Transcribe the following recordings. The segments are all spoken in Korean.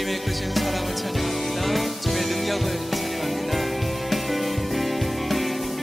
주님의 크신 사랑을 찬양합니다. 주의 능력을 찬양합니다.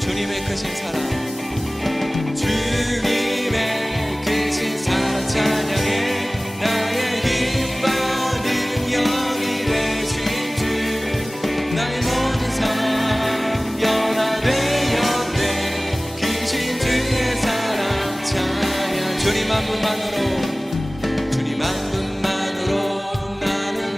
주님의 크신 사랑.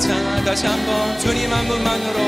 자 다시 한번 주님 한 분만으로.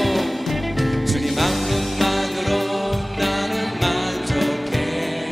주님 한 분만으로 나는 만족해.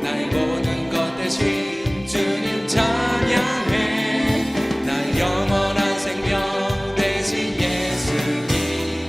날 보는 것 대신 주님 찬양해. 날 영원한 생명 대신 예수님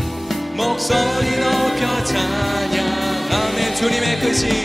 목소리 높여 찬양하네 주님의 끝이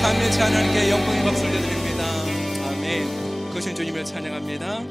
삼위일체 하나님께 영광의 박수를 드립니다. 아멘. 그것이 주님을 찬양합니다.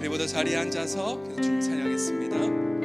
우리 모두 자리에 앉아서 주님 찬양하겠습니다.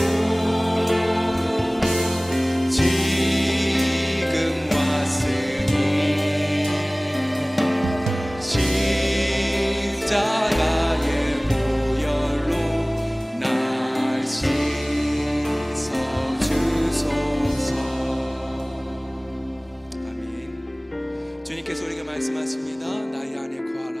말씀하십니다. 나의 안에 거하라.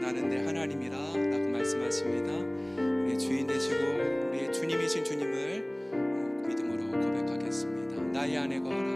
나는 내 하나님이라. 라고 말씀하십니다. 우리의 주인 되시고 우리의 주님이신 주님을 믿음으로 고백하겠습니다. 나의 안에 거하라.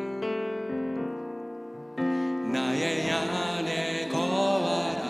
나의 안에 거하라.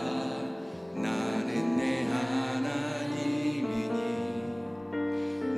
나는 내 하나님이니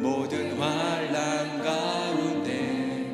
모든 환란 가운데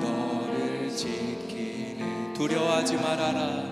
너를 지키네 두려워하지 말아라.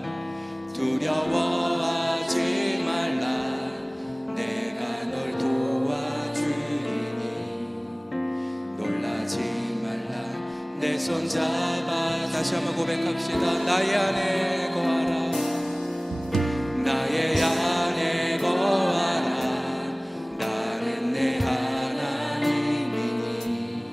두려워하지 말라. 내가 널 도와주리니. 놀라지 말라. 내 손 잡아 다시 한번 고백합시다. 나의 안에 거하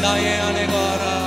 나의 아내가 라.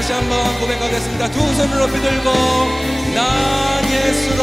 다시 한번 고백하겠습니다. 두 손을 높이 들고 난 예수로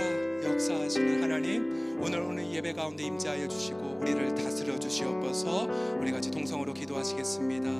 살아 역사하시는 하나님 오늘 오늘 예배 가운데 임재하여 주시고 우리를 다스려 주시옵소서. 우리 같이 동성으로 기도하시겠습니다.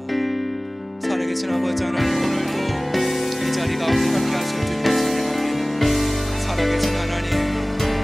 살아계신 아버지 하나님 오늘도 이 자리 가운데 함께 하실 주님 찬양합니다. 살아계신 하나님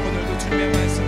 오늘도 주님의 말씀